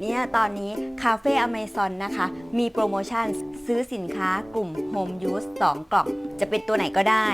เนี่ยตอนนี้คาเฟ่อเมซอนนะคะ มีโปรโมชั่นซื้อสินค้ากลุ่ม Home Use 2 กล่อง จะเป็นตัวไหนก็ได้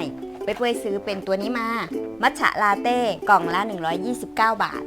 ไปเพื่อซื้อเป็นตัวนี้มา มัทฉะลาเต้กล่องละ 129 บาท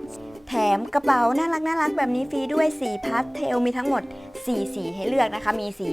แถมกระเป๋าน่ารักน่ารักแบบนี้ฟรีด้วยสีพาสเทลมีทั้งหมด 4 สีให้เลือกนะคะ มีสี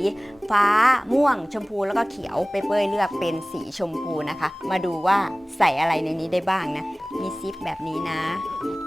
ฟ้าม่วง ชมพูแล้วก็เขียวไปเป้ยเลือกเป็นสีชมพูนะคะ มาดูว่าใส่อะไรในนี้ได้บ้างนะ มีซิปแบบนี้นะ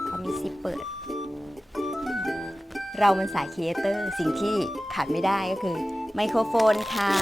เขามีซิปเปิด เรามันสายครีเอเตอร์สิ่งที่ขาดไม่ได้ก็คือไมโครโฟนค่ะ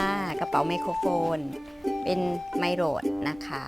กระเป๋าไมโครโฟน เป็นไมโรดนะคะ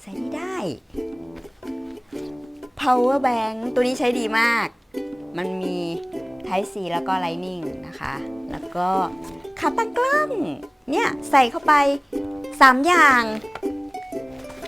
ใส่นี่ได้ power bank ตัวนี้ใช้ดีมาก มันมี Type C แล้วก็ Lightning นะคะ แล้วก็ขาตั้งกล้องเนี่ยใส่เข้าไป 3 อย่าง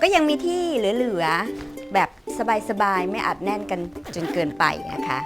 ก็ยังมีที่เหลือๆแบบ สบายๆ ไม่อัดแน่นกันจนเกินไปนะคะ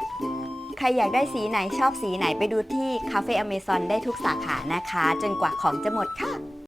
ใครอยากได้สีไหนชอบสีไหนไปดูที่คาเฟ่อเมซอนได้ทุกสาขานะคะ จนกว่าของจะหมดค่ะ